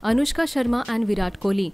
Anushka Sharma and Virat Kohli.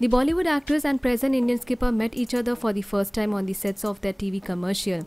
The Bollywood actress and present Indian skipper met each other for the first time on the sets of their TV commercial.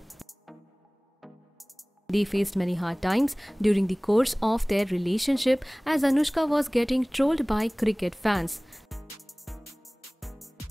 They faced many hard times during the course of their relationship as Anushka was getting trolled by cricket fans.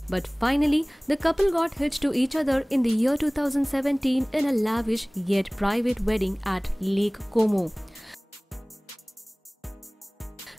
But finally, the couple got hitched to each other in the year 2017 in a lavish yet private wedding at Lake Como.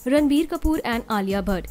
Ranbir Kapoor and Alia Bhatt.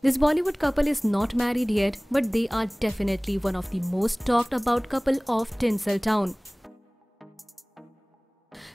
This Bollywood couple is not married yet, but they are definitely one of the most talked about couple of Tinseltown.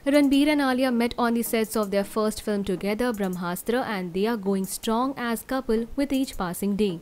Ranbir and Alia met on the sets of their first film together, Brahmastra, and they are going strong as couple with each passing day.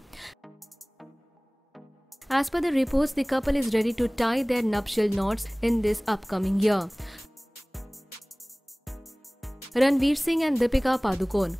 As per the reports, the couple is ready to tie their nuptial knots in this upcoming year. Ranveer Singh and Deepika Padukone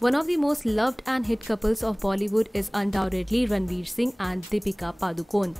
one of the most loved and hit couples of Bollywood is undoubtedly Ranveer Singh and Deepika Padukone.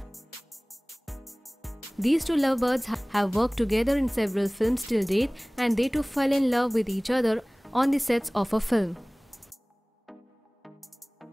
These two lovebirds have worked together in several films till date and they too fell in love with each other on the sets of a film.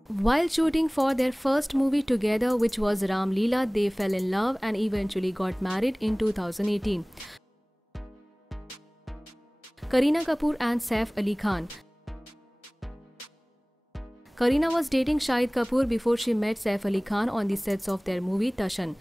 While shooting for their first movie together which was Ram Leela, they fell in love and eventually got married in 2018. Kareena Kapoor and Saif Ali Khan Kareena was dating Shahid Kapoor before she met Saif Ali Khan on the sets of their movie Tashan.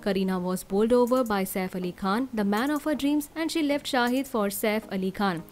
Kareena was bowled over by Saif Ali Khan, the man of her dreams, and she left Shahid for Saif Ali Khan.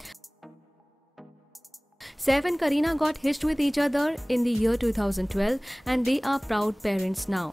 Saif and Kareena got hitched with each other in the year 2012 and they are proud parents now.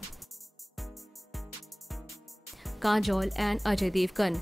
Kajol and Ajay Devgan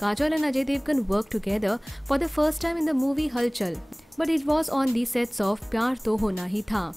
Kajol and Ajay Devgan worked together for the first time in the movie Hulchul, but it was on the sets of Pyar To Hona Hi Tha.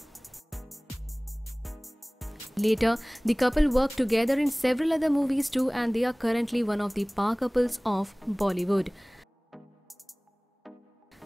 Later, the couple worked together in several other movies too and they are currently one of the power couples of Bollywood.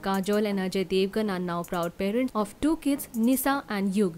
Kajol and Ajay Devgan are now proud parents of two kids, Nysa and Yug.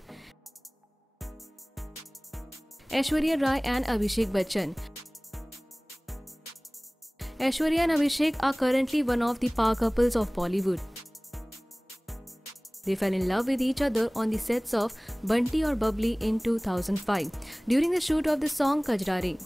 Aishwarya Rai and Abhishek Bachchan Aishwarya and Abhishek are currently one of the power couples of Bollywood. They fell in love with each other on the sets of Bunty Aur Babli in 2005 during the shoot of the song Kajrare.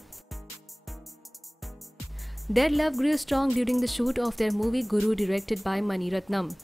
Their love grew strong during the shoot of their movie Guru directed by Mani Ratnam.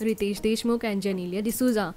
Ritesh Deshmukh and Genelia D'Souza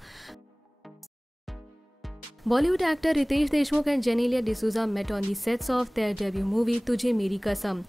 Bollywood actor Ritesh Deshmukh and Genelia D'Souza met on the sets of their debut movie Tujhe Meri Kasam.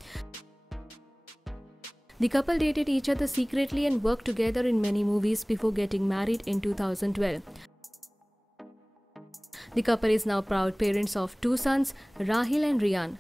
The couple dated each other secretly and worked together in many movies before getting married in 2012. The couple is now proud parents of two sons, Rahyl and Riaan.